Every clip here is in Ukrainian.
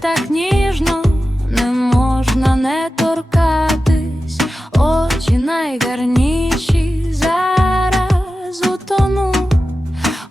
так ніжно, не можна не торкатись, очі найгарніші зараз утону.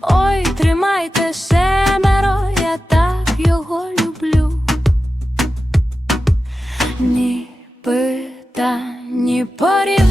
Ой, тримайте семеро, я так його люблю. Ні питань, ні порів.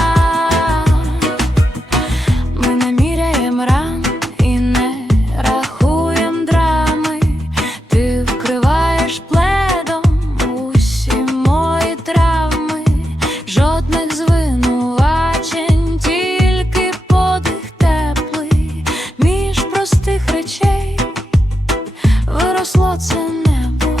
Було це небо,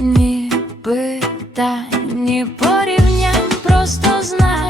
ні питань, ні порівнянь, просто знаю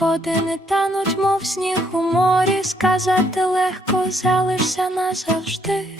Години тануть, мов сніг у морі, сказати легко залишся назавжди,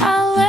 але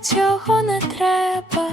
цього не треба.